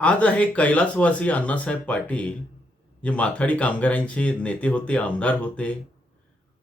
आज आहे कैलासवासी अण्णासाहेब पाटील जे माथाडी कामगारांचे नेते होते आमदार होते.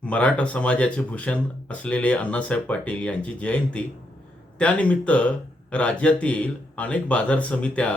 मराठा समाजाचे भूषण असलेले अण्णासाहेब पाटील यांची जयंती. त्यानिमित्त राज्यातील अनेक बाजार समित्या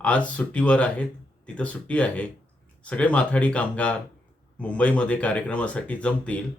आज सुट्टीवर आहेत. तिथं सुट्टी आहे. सगळे माथाडी कामगार मुंबईमध्ये कार्यक्रमासाठी जमतील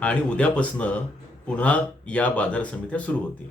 आणि उद्यापासनं पुन्हा या बाजार समित्या सुरू होतील.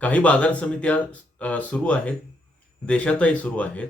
काही बाजार समित्या सुरू आहेत. देशातही सुरू आहेत.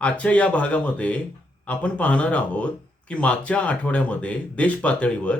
आजच्या या भागामध्ये आपण पाहणार आहोत की मागच्या आठवड्यामध्ये देश पातळीवर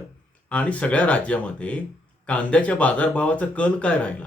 आणि सगळ्या राज्यामध्ये कांद्याच्या बाजारभावाचा कल काय राहिला?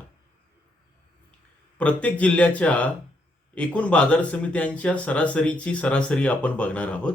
प्रत्येक जिल्ह्याच्या एकूण बाजार समित्यांच्या सरासरीची सरासरी आपण बघणार आहोत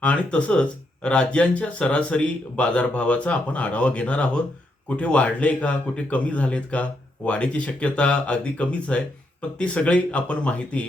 आणि तसंच राज्यांच्या सरासरी बाजारभावाचा आपण आढावा घेणार आहोत. कुठे वाढले का? कुठे कमी झालेत का? वाढीची शक्यता अगदी कमीच आहे. पण ती सगळी आपण माहिती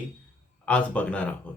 आज बघणार आहोत.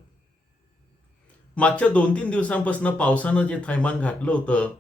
मागच्या दोन तीन दिवसांपासून पावसानं जे थैमान घातलं होतं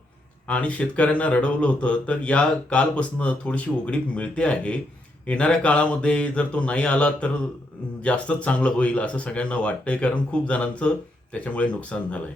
आणि शेतकऱ्यांना रडवलं होतं तर या कालपासून थोडीशी उघडीप मिळते आहे. येणाऱ्या काळामध्ये जर तो नाही आला तर जास्तच चांगलं होईल असं सगळ्यांना वाटतंय कारण खूप जणांचं त्याच्यामुळे नुकसान झालंय.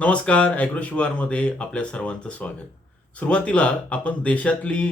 नमस्कार ॲग्रोशिवारमध्ये आपल्या सर्वांचं स्वागत. सुरुवातीला आपण देशातली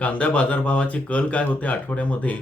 कांदा बाजारभावाचे कल काय होते आठवड्यामध्ये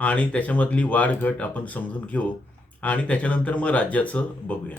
आणि त्याच्यामधली वाढ घट आपण समजून घेऊ आणि त्याच्यानंतर मग राज्याचं बघूया.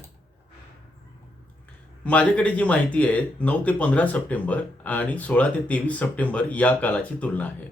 माझ्याकडे जी माहिती आहे नऊ ते पंधरा सप्टेंबर आणि सोळा ते तेवीस सप्टेंबर या कालाची तुलना आहे.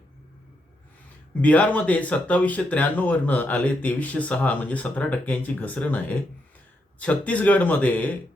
बिहारमध्ये सत्तावीसशे त्र्याण्णववरनं आले तेवीसशे सहा म्हणजे सतरा टक्क्यांची घसरण आहे. छत्तीसगडमध्ये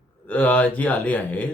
जे आले आहे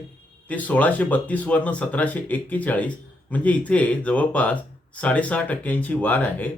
ते सोळाशे बत्तीस वरनं सतराशे एक्केचाळीस म्हणजे इथे जवळपास साडेसहा टक्क्यांची वाढ आहे.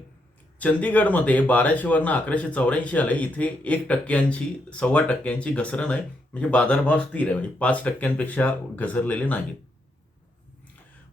चंदीगडमध्ये बाराशे वरनं अकराशे चौऱ्याऐंशी आले इथे एक टक्क्यांची सव्वा टक्क्यांची घसरण आहे. म्हणजे बाजारभाव स्थिर आहे. म्हणजे पाच टक्क्यांपेक्षा घसरलेले नाहीत.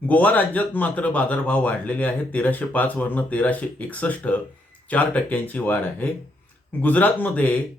गोवा राज्यात मात्र बाजारभाव वाढलेले आहेत. तेराशे पाच वरनं तेराशे एकसष्ट चार टक्क्यांची वाढ आहे. गुजरातमध्ये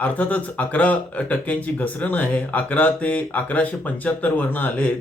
अर्थातच अकरा टक्क्यांची घसरण आहे. अकरा ते अकराशे पंच्याहत्तर वरनं आले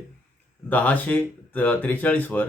दहाशे त्रेचाळीसवर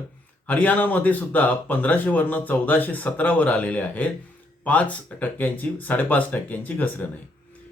हरियाणामध्ये सुद्धा पंधराशे वरनं चौदाशे सतरावर आलेले आहेत. पाच टक्क्यांची साडेपाच टक्क्यांची घसरण आहे.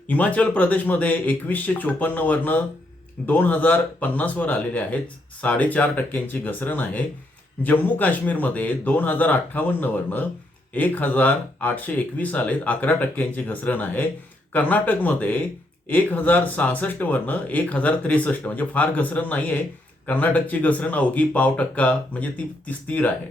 हिमाचल प्रदेशमध्ये एकवीसशे चोपन्न वरनं दोन हजार पन्नासवर आलेले आहेत. साडेचार टक्क्यांची घसरण आहे. जम्मू काश्मीरमध्ये दोन हजार अठ्ठावन्न वरनं एक हजार आठशे एकवीस आलेत. अकरा टक्क्यांची घसरण आहे. कर्नाटकमध्ये एक हजार सहासष्ट वर्ण एक हजार त्रेसष्ट म्हणजे फार घसरण नाही आहे कर्नाटकची घसरण अवघी पाव टक्का म्हणजे ती ती स्थिर आहे.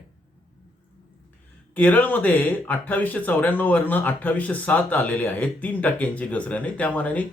केरळमध्ये अठ्ठावीसशे चौऱ्याण्णव वर्ण अठ्ठावीसशे सात आलेले आहेत. तीन टक्क्यांची घसरण आहे. त्या मानाने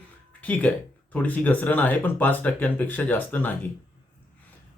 ठीक आहे. थोडीशी घसरण आहे पण पाच टक्क्यांपेक्षा जास्त नाही.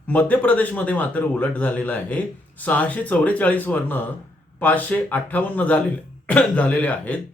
मध्य प्रदेशमध्ये मात्र उलट झालेलं आहे. सहाशे चौवेचाळीस वर्ण पाचशे अठ्ठावन्न झालेले झालेले आहेत.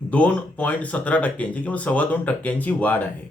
दोन पॉईंट सतरा टक्क्यांची किंवा सव्वा दोन टक्क्यांची वाढ आहे.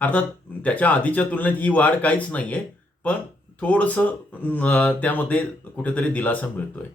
अर्थात त्याच्या आधीच्या तुलनेत ही वाढ काहीच नाही आहे पण थोडंसं त्यामध्ये कुठेतरी दिलासा मिळतोय.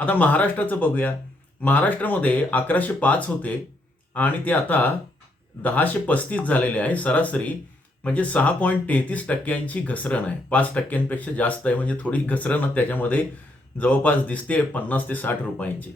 आता महाराष्ट्राचं बघूया. महाराष्ट्रामध्ये अकराशे पाच होते आणि ते आता दहाशे पस्तीस झालेले आहे सरासरी. म्हणजे सहा पॉईंट तेहतीस टक्क्यांची घसरण आहे. पाच टक्क्यांपेक्षा जास्त आहे म्हणजे थोडी घसरण त्याच्यामध्ये जवळपास दिसते पन्नास ते साठ रुपयांची.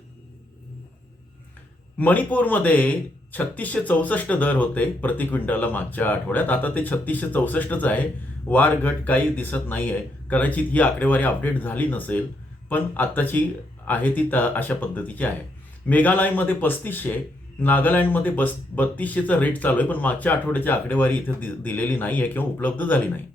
मणिपूरमध्ये छत्तीसशे चौसष्ट दर होते प्रति क्विंटलला मागच्या आठवड्यात. आता ते छत्तीसशे चौसष्टच आहे. वाढ घट काही दिसत नाही आहे कदाचित ही आकडेवारी अपडेट झाली नसेल पण आत्ताची आहे ती त अशा पद्धतीची आहे. मेघालयमध्ये पस्तीसशे नागालँडमध्ये बस बत्तीसशेचा रेट चालू आहे पण मागच्या आठवड्याची आकडेवारी इथे दि- दिलेली नाही आहे किंवा उपलब्ध झाली नाही.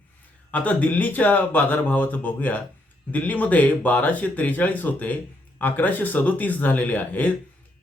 आता दिल्लीच्या बाजारभावाचं बघूया. दिल्लीमध्ये बाराशे त्रेचाळीस होते अकराशे सदोतीस झालेले आहेत.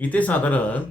इथे साधारण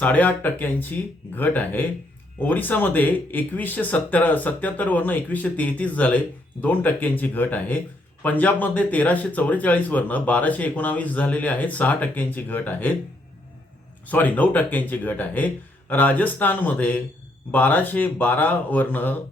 साडेआठ टक्क्यांची घट आहे. ओरिसामध्ये एकवीसशे सत्तर सत्याहत्तरवरनं एकवीसशे तेहतीस झाले दोन टक्क्यांची घट आहे. पंजाबमध्ये तेराशे चौवेचाळीसवरनं बाराशे एकोणावीस झालेले आहेत सहा टक्क्यांची घट आहे. सॉरी नऊ टक्क्यांची घट आहे. राजस्थानमध्ये बाराशे बारावरनं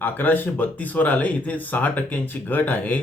अकराशे बत्तीसवर आले इथे सहा टक्क्यांची घट आहे.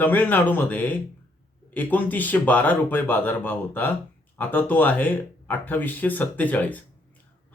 तमिळनाडूमध्ये एकोणतीसशे बारा रुपये बाजारभाव होता. आता तो आहे अठ्ठावीसशे सत्तेचाळीस.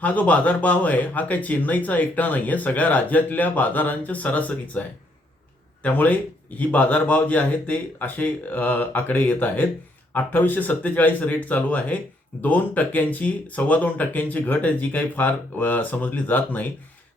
हा जो बाजारभाव आहे हा काही चेन्नईचा एकटा नाही आहे सगळ्या राज्यातल्या बाजारांच्या सरासरीचा आहे. त्यामुळे ही बाजारभाव जे आहे ते असे आकडे येत आहेत. अठ्ठावीसशे सत्तेचाळीस रेट चालू आहे. दोन टक्क्यांची सव्वा दोन टक्क्यांची घट आहे जी काही फार समजली जात नाही.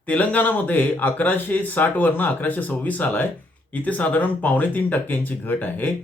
तेलंगणामध्ये अकराशे साठवरनं अकराशे सव्वीस आलाय. इथे साधारण पावणे तीन टक्क्यांची घट आहे.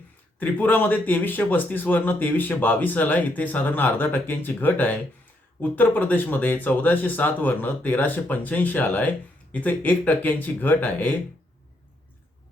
त्रिपुरामध्ये तेवीसशे पस्तीसवरनं तेवीसशे बावीस आलाय इथे साधारण अर्धा टक्क्यांची घट आहे. उत्तर प्रदेशमध्ये चौदाशे सातवरनं तेराशे पंच्याऐंशी आलाय इथे एक टक्क्यांची घट आहे.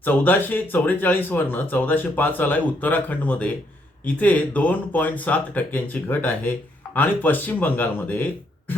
चौदाशे चौवेचाळीसवरनं चौदाशे पाच आलाय उत्तराखंडमध्ये इथे दोन पॉईंट सात टक्क्यांची घट आहे. आणि पश्चिम बंगालमध्ये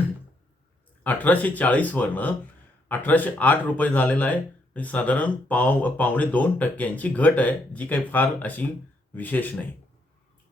अठराशे चाळीसवरनं अठराशे आठ रुपये झालेला आहे. साधारण पाव पावणे दोन टक्क्यांची घट आहे जी काही फार अशी विशेष नाही.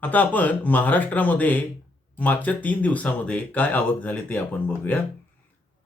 आता आपण महाराष्ट्रामध्ये मागच्या तीन दिवसामध्ये काय आवक झाली ते आपण बघूया.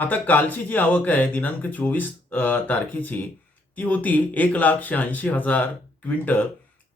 आता कालची जी आवक आहे दिनांक चोवीस तारखेची ती होती एक लाख शहाऐंशी हजार क्विंटल.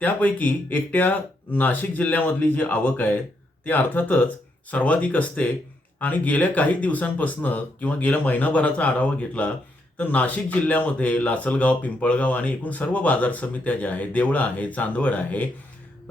त्यापैकी एकट्या नाशिक जिल्ह्यामधली जी आवक आहे ती अर्थातच सर्वाधिक असते. आणि गेल्या काही दिवसांपासनं किंवा गेल्या महिनाभराचा आढावा घेतला तर नाशिक जिल्ह्यामध्ये लासलगाव पिंपळगाव आणि एकूण सर्व बाजार समित्या ज्या आहेत देवळा आहे चांदवड आहे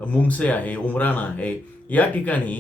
मुंगसे आहे उमराण आहे या ठिकाणी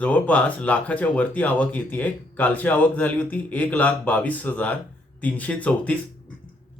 जवळपास लाखाच्या वरती आवक येते कालची आवक झाली होती एक लाख बावीस हजार तीनशे चौतीस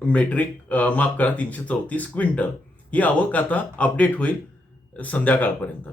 मेट्रिक माफ करा तीनशे चौतीस क्विंटल. ही आवक आता अपडेट होईल संध्याकाळपर्यंत.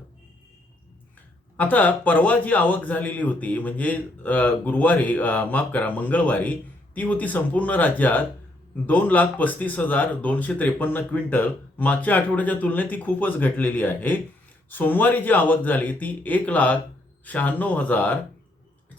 आता परवा जी आवक झालेली होती म्हणजे गुरुवारी माफ करा मंगळवारी ती होती संपूर्ण राज्यात दोन लाख पस्तीस हजार दोनशे त्रेपन्न क्विंटल. मागच्या आठवड्याच्या तुलनेत ती खूपच घटलेली आहे. सोमवारी जी आवक झाली ती एक लाख शहाण्णव हजार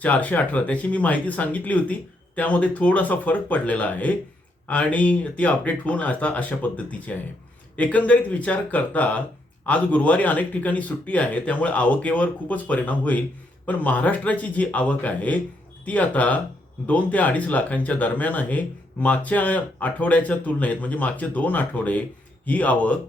चारशे अठरा. त्याची मी माहिती सांगितली होती. त्यामध्ये थोडासा फरक पडलेला आहे आणि ती अपडेट होऊन आता अशा पद्धतीची आहे. एकंदरीत विचार करता आज गुरुवारी अनेक ठिकाणी सुट्टी आहे त्यामुळे आवकेवर खूपच परिणाम होईल. पण महाराष्ट्राची जी आवक आहे ती आता दोन ते अडीच लाखांच्या दरम्यान आहे मागच्या आठवड्याच्या तुलनेत म्हणजे मागचे दोन आठवडे ही आवक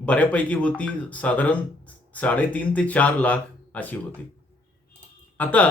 बऱ्यापैकी होती. साधारण साडेतीन ते चार लाख अशी होती. आता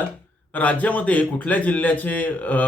राज्यामध्ये कुठल्या जिल्ह्याचे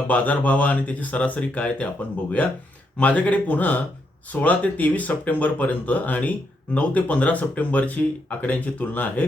बाजारभाव आणि त्याची सरासरी काय ते आपण बघूया. माझ्याकडे पुन्हा सोळा ते तेवीस सप्टेंबरपर्यंत आणि नऊ ते पंधरा सप्टेंबरची आकड्यांची तुलना आहे.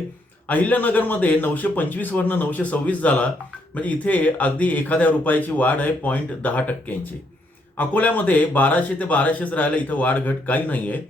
अहिल्यानगरमध्ये नऊशे पंचवीस वरनं नऊशे सव्वीस झाला. म्हणजे इथे अगदी एखाद्या रुपयाची वाढ आहे पॉईंट दहा टक्क्यांची. अकोल्यामध्ये बाराशे ते बाराशेच राहिलं इथं वाढ घट काही नाही आहे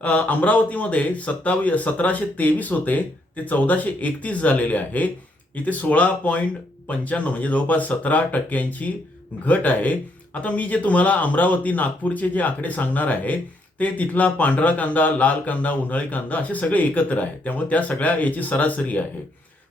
अमरावतीमध्ये सत्तावी सतराशे तेवीस होते ते चौदाशे एकतीस झालेले आहे. इथे सोळा पॉईंट पंच्याण्णव म्हणजे जवळपास सतरा टक्क्यांची घट आहे. आता मी जे तुम्हाला अमरावती नागपूरचे जे आकडे सांगणार आहे ते तिथला पांढरा कांदा लाल कांदा उन्हाळी कांदा असे सगळे एकत्र आहे. त्यामुळे त्या सगळ्या याची सरासरी आहे.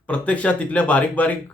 प्रत्यक्षात तिथल्या बारीक बारीक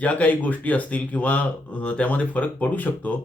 ज्या काही गोष्टी असतील किंवा त्यामध्ये फरक पडू शकतो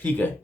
ठीक आहे.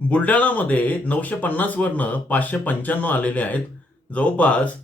बुलढाणामध्ये नऊशे पन्नास वरनं पाचशे पंच्याण्णव आलेले आहेत. जवळपास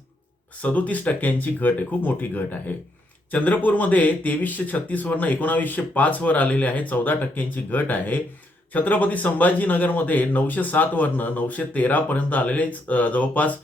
सदोतीस टक्क्यांची घट आहे. खूप मोठी घट आहे. चंद्रपूरमध्ये तेवीसशे छत्तीस वरनं एकोणावीसशे पाच वर आलेले आहे. चौदा टक्क्यांची घट आहे. छत्रपती संभाजीनगरमध्ये नऊशे सात वरनं नऊशे तेरा पर्यंत आलेले जवळपास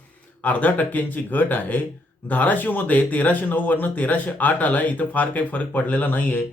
अर्धा टक्क्यांची घट आहे. धाराशिवमध्ये तेराशे नऊवरनं तेराशे आठ आलाय इथं फार काही फरक पडलेला नाहीये.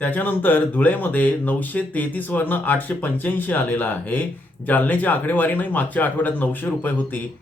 त्याच्यानंतर धुळेमध्ये नऊशे तेहतीसवरनं आठशे पंच्याऐंशी आलेला आहे. जालन्याची आकडेवारी नाही मागच्या आठवड्यात नऊशे रुपये होती.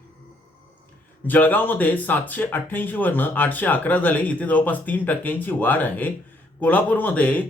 जळगावमध्ये सातशे अठ्ठ्याऐंशीवरनं आठशे अकरा झाले इथे जवळपास तीन टक्क्यांची वाढ आहे. कोल्हापूरमध्ये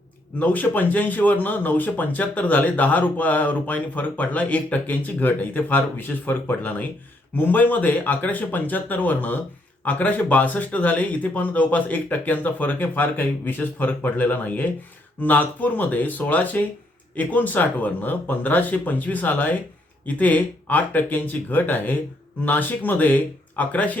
नऊशे पंच्याऐंशीवरनं नऊशे पंच्याहत्तर झाले दहा रुपया रुपयांनी फरक पडला एक टक्क्यांची घट आहे. इथे फार विशेष फरक पडला नाही. मुंबईमध्ये अकराशे पंच्याहत्तरवरनं अकराशे बासष्ट झाले. इथे पण जवळपास एक टक्क्यांचा फरक आहे. फार काही विशेष फरक पडलेला नाही आहे नागपूरमध्ये सोळाशे एकोणसाठवरनं पंधराशे पंचवीस आला आहे इथे आठ टक्क्यांची घट आहे. नाशिकमध्ये अकराशे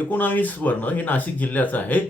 एकोणावीसवरनं हे नाशिक जिल्ह्याचं आहे.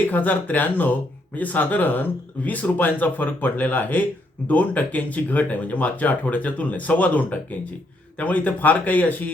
एक हजार त्र्याण्णव म्हणजे साधारण वीस रुपयांचा फरक पडलेला आहे. दोन टक्क्यांची घट आहे. म्हणजे मागच्या आठवड्याच्या तुलनेत सव्वा दोन टक्क्यांची. त्यामुळे इथे फार काही अशी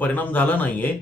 परिणाम झाला नाहीये.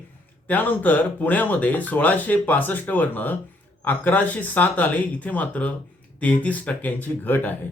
त्यानंतर पुण्यामध्ये सोळाशे पासष्ट वरनं अकराशे सात आले. इथे मात्र तेहतीस टक्क्यांची घट आहे.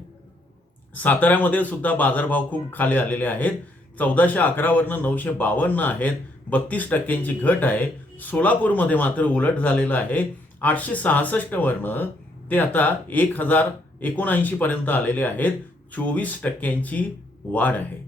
साताऱ्यामध्ये सुद्धा बाजारभाव खूप खाली आलेले आहेत. चौदाशे अकरावरनं नऊशे बावन्न आहेत. बत्तीस टक्क्यांची घट आहे. सोलापूरमध्ये मात्र उलट झालेलं आहे. आठशे सहासष्ट वरनं ते आता एक हजार एकोणऐंशी पर्यंत आलेले आहेत. चोवीस टक्क्यांची वाढ आहे.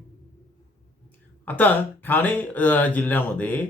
आता ठाणे जिल्ह्यामध्ये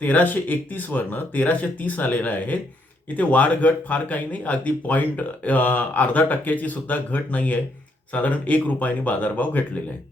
तेराशे एकतीस वरनं तेराशे तीस आलेलं आहे. इथे वाढ घट फार काही नाही. अगदी पॉईंट अर्धा टक्क्याची सुद्धा घट नाही आहे. साधारण एक रुपयाने बाजारभाव घटलेला आहे.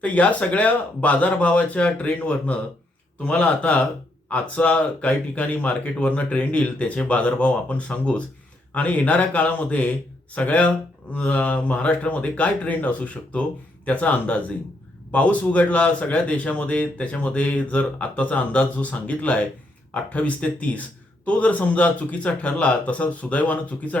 तर या सगळ्या बाजारभावाच्या ट्रेंडवरनं तुम्हाला आता आजचा काही ठिकाणी मार्केटवरनं ट्रेंड येईल त्याचे बाजारभाव आपण सांगूच. आणि येणाऱ्या काळामध्ये सगळ्या महाराष्ट्रामध्ये काय ट्रेंड असू शकतो त्याचा अंदाज येईल. पाऊस उघडला सगळ्या देशामध्ये त्याच्यामध्ये जर आत्ताचा अंदाज जो सांगितला आहे अठ्ठावीस ते तीस तो जर समजा चुकीचा ठरला तसा सुदैवानं चुकीचा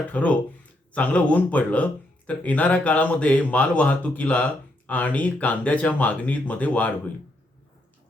ठरो चांगलं ऊन पडलं तर येणाऱ्या काळामध्ये माल वाहतुकीला आणि कांद्याच्या मागणीमध्ये वाढ होईल.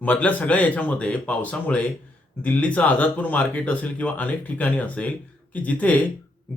मधल्या सगळ्या याच्यामध्ये पावसामुळे दिल्लीचं आझादपूर मार्केट असेल किंवा अनेक ठिकाणी असेल की जिथे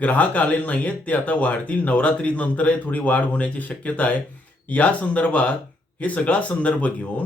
ग्राहक आलेले आहेत ते आता वाढतील. नवरात्रीनंतरही थोडी वाढ होण्याची शक्यता आहे. या संदर्भात हे सगळा संदर्भ घेऊन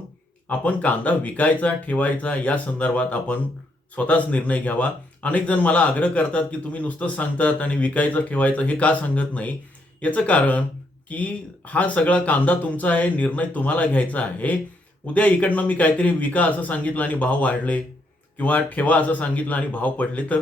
आपण कांदा विकायचा ठेवायचा या संदर्भात आपण स्वतःच निर्णय घ्यावा. अनेक जण मला आग्रह करतात की तुम्ही नुसतंच सांगतात आणि विकायचं ठेवायचं हे का सांगत नाही? याचं कारण की हा सगळा कांदा तुमचा आहे निर्णय तुम्हाला घ्यायचा आहे. उद्या इकडनं मी काहीतरी विका असं सांगितलं आणि भाव वाढले किंवा ठेवा असं सांगितलं आणि भाव पडले तर?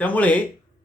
त्यामुळे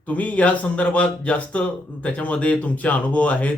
तुम्ही या संदर्भात जास्त त्याच्यामध्ये तुमचे अनुभव आहेत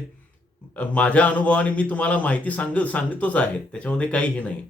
माझ्या अनुभवाने मी तुम्हाला माहिती सांग सांगतोच आहे. त्याच्यामध्ये काही हे नाही.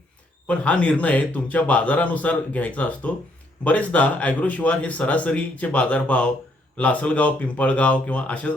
पण हा निर्णय तुमच्या बाजारानुसार घ्यायचा असतो. बरेचदा ॲग्रो शिवार हे सरासरीचे बाजारभाव लासलगाव पिंपळगाव किंवा अशा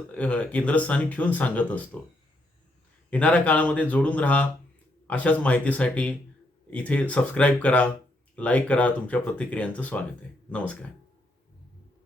केंद्रस्थानी ठेवून सांगत असतो. येणाऱ्या काळामध्ये जोडून राहा. अशाच माहितीसाठी इथे सबस्क्राईब करा लाईक करा. तुमच्या प्रतिक्रियांचं स्वागत आहे. नमस्कार.